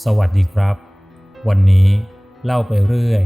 สวัสดีครับ วันนี้เล่าไปเรื่อย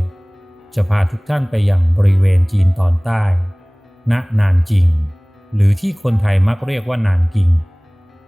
จะพาทุกท่านไปยังบริเวณจีนตอนใต้ ณ นานจิง หรือที่คนไทยมักเรียกว่านานกิง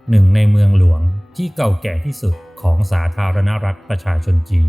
หนึ่งในเมืองหลวงที่เก่าแก่ที่สุดของสาธารณรัฐประชาชนจีน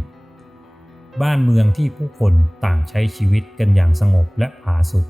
บ้านเมืองที่ผู้คนต่างใช้ชีวิตกันอย่างสงบและผาสุก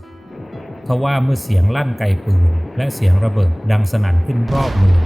ทว่าเมื่อเสียงลั่นไกปืนและเสียงระเบิดดังสนั่นขึ้นรอบเมือง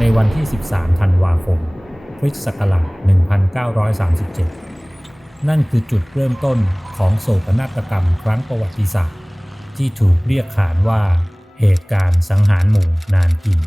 ในวันที่ 13 ธันวาคม ริสต์ศักราช 1937 นั่นคือจุดเริ่มต้นของโศกนาฏกรรมครั้งประวัติศาสตร์ ที่ถูกเรียกขานว่าเหตุการณ์สังหารหมู่นานกิง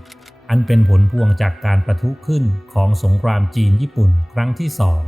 อันเป็นผลพวงจากการประทุขึ้นของสงครามจีนญี่ปุ่นครั้งที่สอง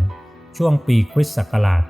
ช่วงปีคริสต์ศักราช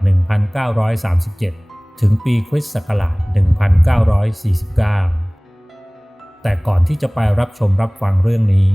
1937 ถึงปีคริสต์ศักราช 1949 แต่ก่อนที่จะไปรับชมรับฟังเรื่องนี้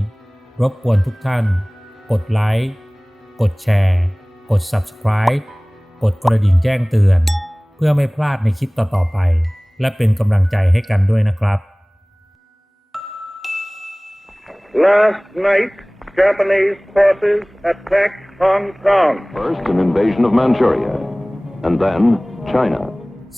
รบกวนทุกท่าน กดไลค์ กดแชร์ กด Subscribe กดกระดิ่งแจ้งเตือน เพื่อไม่พลาดในคลิปต่อๆไป และเป็นกำลังใจให้กันด้วยนะครับ Last night, Japanese forces attacked Hong Kong. First, an invasion of Manchuria, and then China.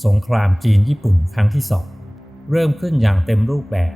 สงครามจีนญี่ปุ่นครั้งที่สองเริ่มขึ้นอย่างเต็มรูปแบบ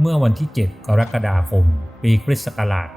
เมื่อวันที่ 7 กรกฎาคม ปีคริสต์ศักราช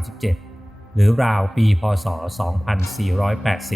1937 หรือราวปีพศ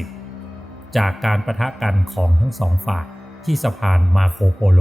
2480 จากการประทะกันของทั้งสองฝ่ายที่สะพานมาโคโปโล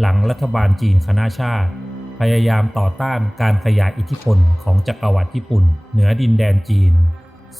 หลังรัฐบาลจีนคณะชาติ พยายามต่อต้านการขยายอิทธิพลของจักรวรรดิญี่ปุ่น เหนือดินแดนจีน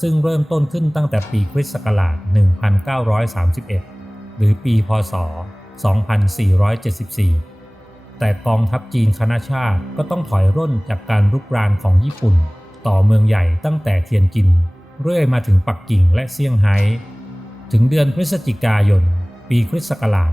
ซึ่งเริ่มต้นขึ้นตั้งแต่ปีคริสต์ศักราช 1931 หรือปีพศ 2474 แต่กองทัพจีนคณะชาติก็ต้องถอยร่นจากการรุกรานของญี่ปุ่น ต่อเมืองใหญ่ตั้งแต่เทียนจิน เรื่อยมาถึงปักกิ่งและเซี่ยงไฮ้ ถึงเดือนพฤศจิกายน ปีคริสต์ศักราช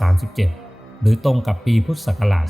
1937 หรือตรงกับปีพุทธศักราช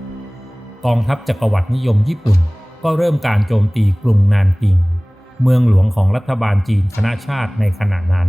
2480 กองทัพจักรวรรดินิยมญี่ปุ่น ก็เริ่มการโจมตีกรุงนานกิง เมืองหลวงของรัฐบาลจีนคณะชาติในขณะนั้น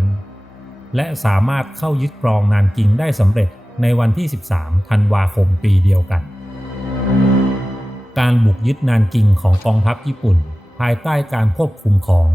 และสามารถเข้ายึดครองนานกิงได้สำเร็จ ในวันที่ 13 ธันวาคมปีเดียวกัน การบุกยึดนานกิงของกองทัพญี่ปุ่น ภายใต้การควบคุมของ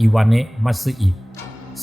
อิวาเนะมัตสึอิ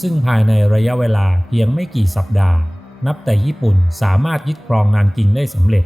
ซึ่งภายในระยะเวลาเพียงไม่กี่สัปดาห์ นับแต่ญี่ปุ่นสามารถยึดครองนานกิงได้สำเร็จ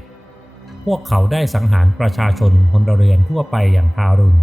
พวกเขาได้สังหารประชาชนพลเรือนทั่วไปอย่างทารุณ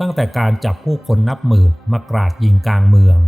ตั้งแต่การจับผู้คนนับหมื่นมากราดยิงกลางเมือง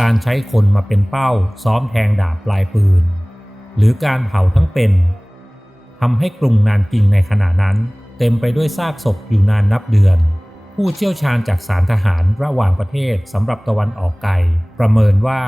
การใช้คนมาเป็นเป้าซ้อมแทงดาบปลายปืน หรือการเผาทั้งเป็นทำให้กรุงนานกิงในขณะนั้น เต็มไปด้วยซากศพอยู่นานนับเดือน ผู้เชี่ยวชาญจากสารทหารระหว่างประเทศสำหรับตะวันออกไกลประเมินว่า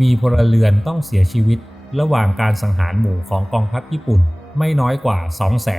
มีพลเรือนต้องเสียชีวิต ระหว่างการสังหารหมู่ของกองทัพญี่ปุ่นไม่น้อยกว่า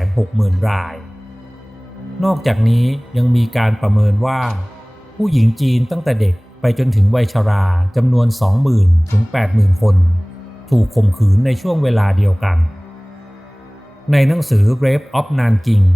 260,000 ราย นอกจากนี้ยังมีการประเมินว่า ผู้หญิงจีนตั้งแต่เด็กไปจนถึงวัยชราจำนวน 20,000 ถึง 80,000 คน ถูกข่มขืนในช่วงเวลาเดียวกัน ในหนังสือ Rape of Nanking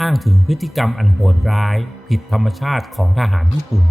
อ้างถึงพฤติกรรมอันโหดร้าย ผิดธรรมชาติของทหารญี่ปุ่น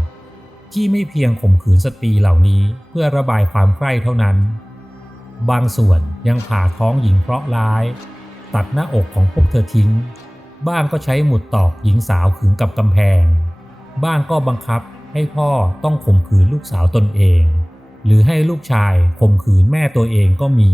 ที่ไม่เพียงข่มขืนสตรีเหล่านี้เพื่อระบายความใคร่เท่านั้น บางส่วนยังผ่าท้องหญิงเพราะร้าย ตัดหน้าอกของพวกเธอทิ้ง บ้างก็ใช้หมุดตอกหญิงสาวขึงกับกำแพง บ้างก็บังคับให้พ่อต้องข่มขืนลูกสาวตนเอง หรือให้ลูกชายข่มขืนแม่ตัวเองก็มี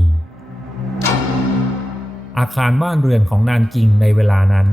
อาคารบ้านเรือนของนานกิงในเวลานั้น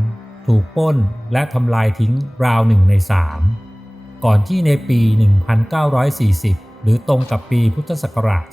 ถูกป้นและทำลายทิ้งราวหนึ่งในสามก่อนที่ในปี 1940 หรือตรงกับปีพุทธศักราช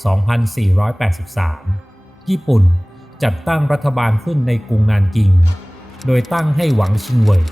2483 ญี่ปุ่นจัดตั้งรัฐบาลขึ้นในกรุงนานกิง โดยตั้งให้หวังชิงเว่ย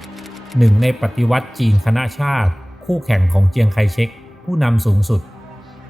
หนึ่งในปฏิวัติจีนคณะชาติ คู่แข่งของเจียงไคเชกผู้นำสูงสุด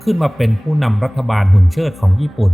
ขึ้นมาเป็นผู้นำรัฐบาลหุ่นเชิดของญี่ปุ่น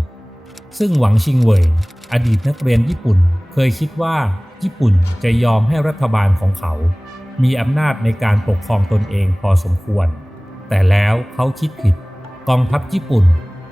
ซึ่งหวังชิงเว่ยอดีตนักเรียนญี่ปุ่น เคยคิดว่าญี่ปุ่นจะยอมให้รัฐบาลของเขา มีอำนาจในการปกครองตนเองพอสมควร แต่แล้วเขาคิดผิด กองทัพญี่ปุ่น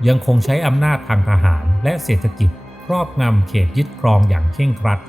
ยังคงใช้อำนาจทางทหารและเศรษฐกิจครอบงำเขตยึดครองอย่างเคร่งครัด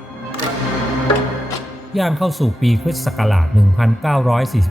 ย่างเข้าสู่ปีคริสต์ศักราช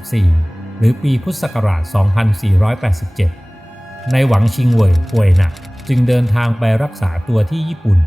1944 หรือปีพุทธศักราช 2487 ในหวังชิงเว่ยป่วยหนัก จึงเดินทางไปรักษาตัวที่ญี่ปุ่น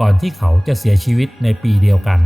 ก่อนที่เขาจะเสียชีวิตในปีเดียวกัน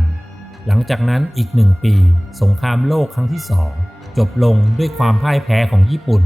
หลังจากนั้นอีกหนึ่งปี สงครามโลกครั้งที่สองจบลงด้วยความพ่ายแพ้ของญี่ปุ่น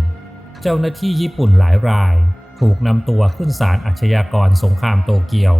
เจ้าหน้าที่ญี่ปุ่นหลายราย ถูกนำตัวขึ้นศาลอาชญากรสงครามโตเกียว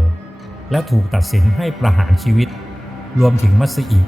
และถูกตัดสินให้ประหารชีวิต รวมถึงมัตสึอิ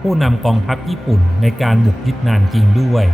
ผู้นำกองทัพญี่ปุ่นในการบุกยึดนานกิงด้วย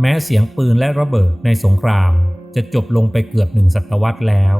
แม้เสียงปืนและระเบิดในสงคราม จะจบลงไปเกือบหนึ่งศตวรรษแล้ว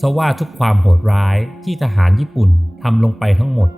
ทว่าทุกความโหดร้ายที่ทหารญี่ปุ่นทำลงไปทั้งหมด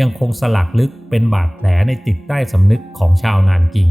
ยังคงสลักลึกเป็นบาดแผลในจิตใต้สำนึกของชาวนานกิง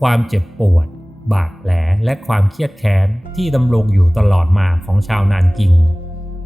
ความเจ็บปวด บาดแผลและความเครียดแค้นที่ดำรงอยู่ตลอดมาของชาวนานกิง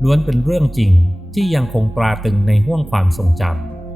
ล้วนเป็นเรื่องจริงที่ยังคงตราตรึงในห้วงความทรงจ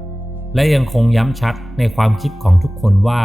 ำและยังคงย้ำชัดในความคิดของทุกคนว่า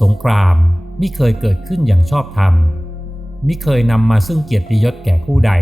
สงครามไม่เคยเกิดขึ้นอย่างชอบธรรมมิเคยนำมาซึ่งเกียรติยศแก่ผู้ใด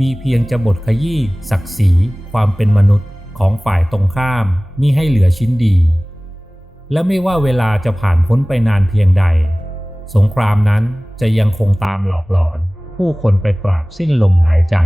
มีเพียงจะบทขยี้ศักดิ์ศรีความเป็นมนุษย์ของฝ่ายตรงข้ามมิให้เหลือชิ้นดี และไม่ว่าเวลาจะผ่านพ้นไปนานเพียงใด สงครามนั้นจะยังคงตามหลอกหลอน ผู้คนไปตราบสิ้นลมหายใจ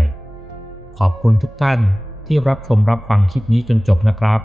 ขอบคุณทุกท่านที่รับชมรับฟังคลิปนี้จนจบนะครับ